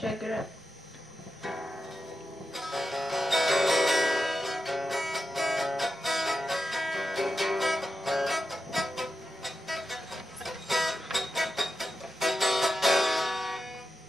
check it out.